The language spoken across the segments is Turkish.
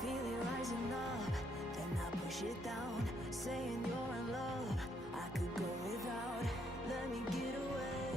feel it rising up, then I push it down, saying you're in love. I could go without, let me get away.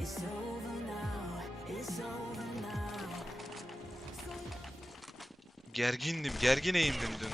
It's over now, it's over now. Gergindim, gergin eğimdim dün.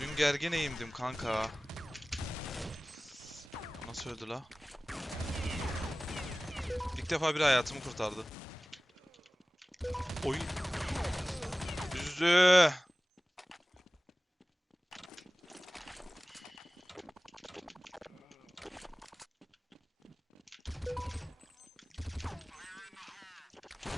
Dün gergin eğimdim kanka. Nasıl öldü la? İlk defa bir hayatımı kurtardı. Oy. Üzdü.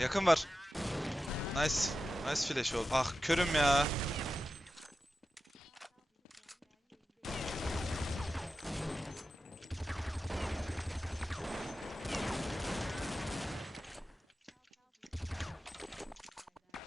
Yakın var. Nice. Nice flash oldu. Ah körüm ya.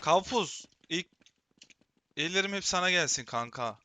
Kalpuz. Ellerim hep sana gelsin kanka.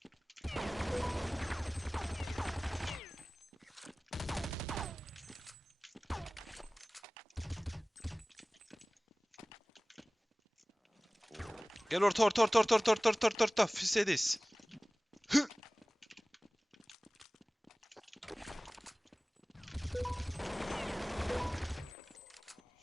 Gel orta orta orta orta orta orta orta orta orta Füzedeyiz.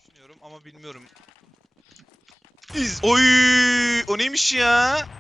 Düşünüyorum ama bilmiyorum. İz. Oy! O neymiş ya?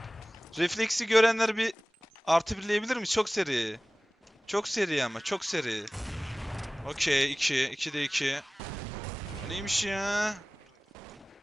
Refleksi görenler bir artı birleyebilir mi? Çok seri. Çok seri ama çok seri. Okey 2. 2 de 2. O neymiş ya?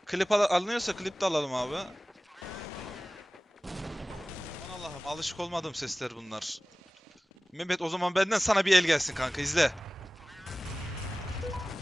Klip al alınıyorsa klip de alalım abi. Aman Allah'ım alışık olmadığım sesler bunlar. Mehmet o zaman benden sana bir el gelsin kanka izle.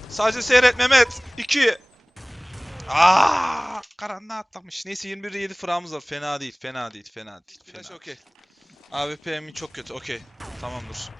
Sadece seyret Mehmet. 2. Aa, karanlığa atlamış. Neyse 21 7 fırağımız var. Fena değil, fena değil, fena değil. Flash okey. AWP'min çok kötü. Okey. Tamamdır.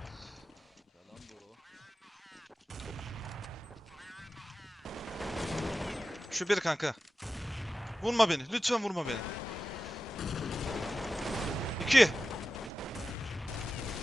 Şu bir kanka. Vurma beni. Lütfen vurma beni. İki.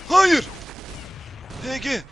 Hayır. HG.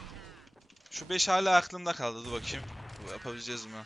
Şu 5 hala aklımda kaldı. Dur bakayım. Yapabileceğiz mi?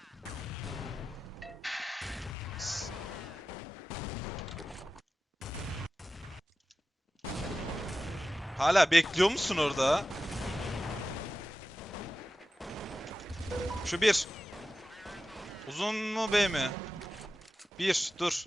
Hala bekliyor musun orada? Şu bir. Uzun mu B mi? Bir. Dur.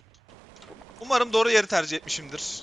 Umarım doğru yeri tercih etmişimdir.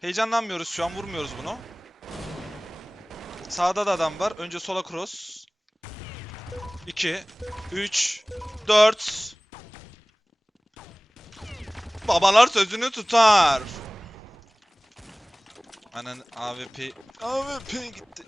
Heyecanlanmıyoruz şu an vurmuyoruz bunu. Sağda da adam var. Önce sola cross. 2 3 4 Babalar sözünü tutar. Anan AWP AWP gitti.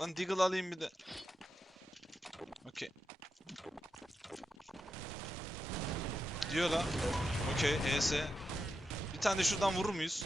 Lan Deagle alayım bir de. Okey. Diyor lan. Okey ES. Bir tane de şuradan vurur muyuz?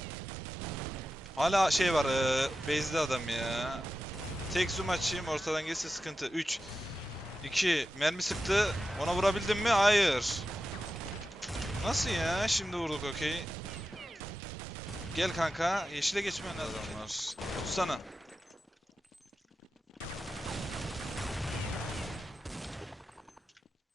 Hala şey var, eee base'de adam ya. Tek zoom açayım, ortadan geçse sıkıntı. 3 2 mermi sıktı. Ona vurabildim mi? Hayır. Nasıl ya? Şimdi vurduk okey. Gel kanka. Yeşile geçmeyen adamlar. Tutsana.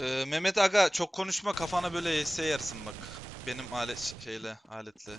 Ee, Mehmet Aga çok konuşma kafana böyle ES yersin bak. Benim alet şeyle aletle.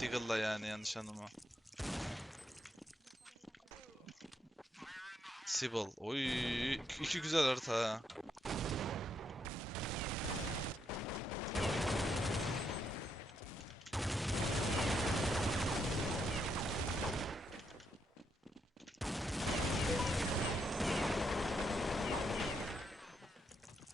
Deagle'la yani yanlış anlama. Sibel. Oy iki güzel harita ha.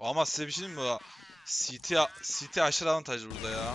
Ama size bir şey mi? bu? CT, CT aşırı avantajlı burada ya.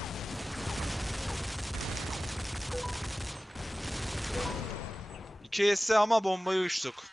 İki S ama bombayı uçtuk.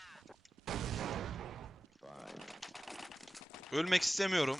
Ölmek istemiyorum.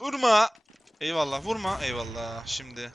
Vurma. Eyvallah vurma. Eyvallah. Şimdi.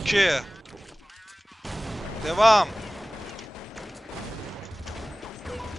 İki. Devam.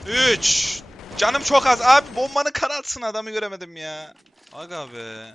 3 Canım çok az abi bombanı karartsın adamı göremedim ya. Aga be.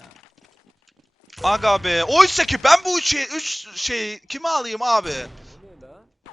Aga be. Oysa ki ben bu üç, şey- üç şey kimi alayım abi?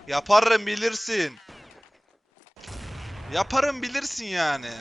Yaparım bilirsin. Yaparım bilirsin yani.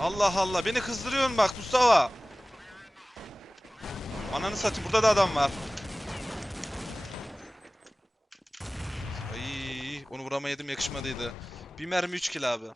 Allah Allah beni kızdırıyorsun bak Mustafa. Ananı satayım burada da adam var. Ay onu vuramaydım yakışmadıydı. Bir mermi 3 kill abi.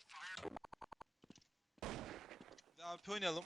AP oynayalım.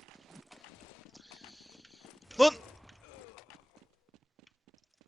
Lan!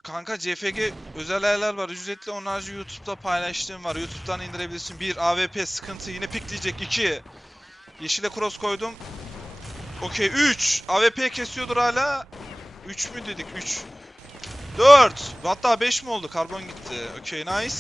Kanka CFG özel ayarlar var. Ücretli onlarca YouTube'da paylaştığım var. YouTube'dan indirebilirsin. 1 AWP sıkıntı yine pikleyecek. 2 Yeşile cross koydum. Okey 3 AWP kesiyordur hala. 3 mü dedik? 3 4 Hatta 5 mi oldu? Karbon gitti. Okey nice.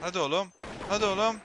Hadi oğlum. Hadi oğlum.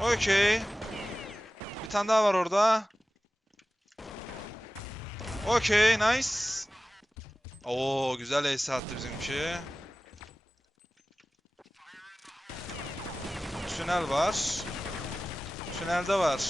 Okey. Bir tane daha var orada. Okey nice. Oo güzel ace attı bizimki. Tünel var. Tünelde var.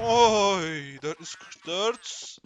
Oy 444.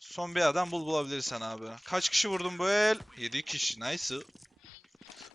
Son bir adam bul bulabilirsen abi. Kaç kişi vurdun bu el? 7 kişi. Nice.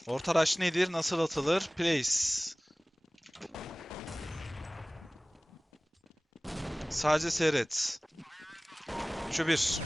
Orta rush nedir? Nasıl atılır? Place. Sadece seyret. Şu bir.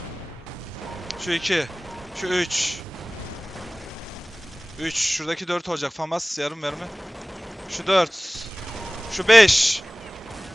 Şu iki. Şu üç. Üç. Şuradaki dört olacak. Famas yarım verme. Şu dört. Şu beş.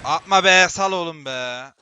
Atma be. Sal oğlum be.